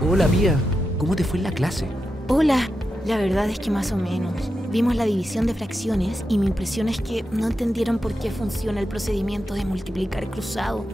Hola, Pía. ¿Cómo te fue en la clase? Hola, la verdad es que más o menos. Vimos la división de fracciones y mi impresión es que no entendieron por qué funciona el procedimiento de multiplicar cruzado.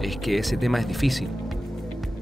Es que ese tema es difícil.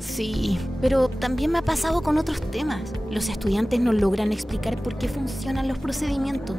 Sí, pero también me ha pasado con otros temas. Los estudiantes no logran explicar por qué funcionan los procedimientos.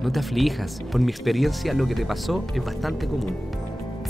No te aflijas. Por mi experiencia, lo que te pasó es bastante común.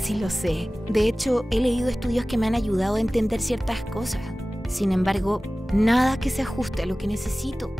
Sí lo sé. De hecho, he leído estudios que me han ayudado a entender ciertas cosas. Sin embargo, nada que se ajuste a lo que necesito.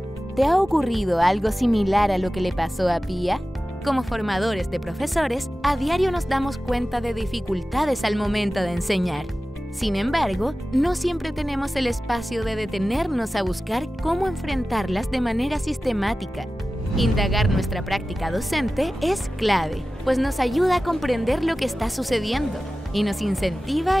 ¿Te ha ocurrido algo similar a lo que le pasó a Pía? Como formadores de profesores, a diario nos damos cuenta de dificultades al momento de enseñar. Sin embargo, no siempre tenemos el espacio de detenernos a buscar cómo enfrentarlas de manera sistemática. Indagar nuestra práctica docente es clave, pues nos ayuda a comprender lo que está sucediendo y nos incentiva a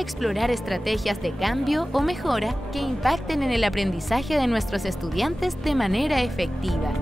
explorar estrategias de cambio o mejora que impacten en el aprendizaje de nuestros estudiantes de manera efectiva.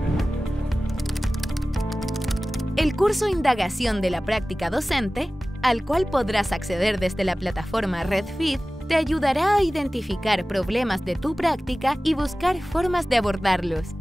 El curso Indagación de la Práctica Docente al cual podrás acceder desde la plataforma RedFeed, te ayudará a identificar problemas de tu práctica y buscar formas de abordarlos.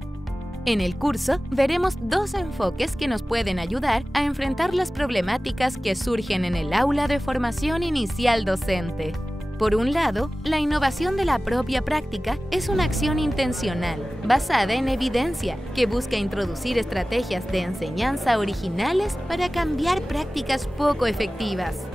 En el curso veremos dos enfoques que nos pueden ayudar a enfrentar las problemáticas que surgen en el aula de formación inicial docente. Por un lado, la innovación de la propia práctica es una acción intencional, basada en evidencia, que busca introducir estrategias de enseñanza originales para cambiar prácticas poco efectivas.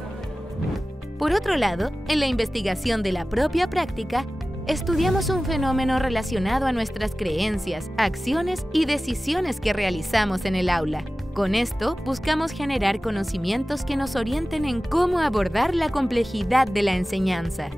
Por otro lado, en la investigación de la propia práctica, estudiamos un fenómeno relacionado a nuestras creencias, acciones y decisiones que realizamos en el aula, con esto, buscamos generar conocimientos que nos orienten en cómo abordar la complejidad de la enseñanza.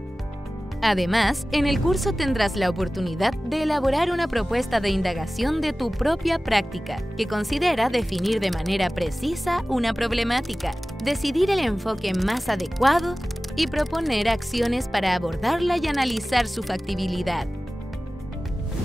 Además, en el curso tendrás la oportunidad de elaborar una propuesta de indagación de tu propia práctica, que considera definir de manera precisa una problemática, decidir el enfoque más adecuado y proponer acciones para abordarla y analizar su factibilidad.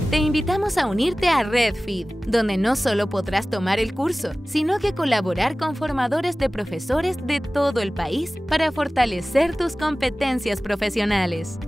Te invitamos a unirte a RedFeed, donde no solo podrás tomar el curso, sino que colaborar con formadores de profesores de todo el país para fortalecer tus competencias profesionales.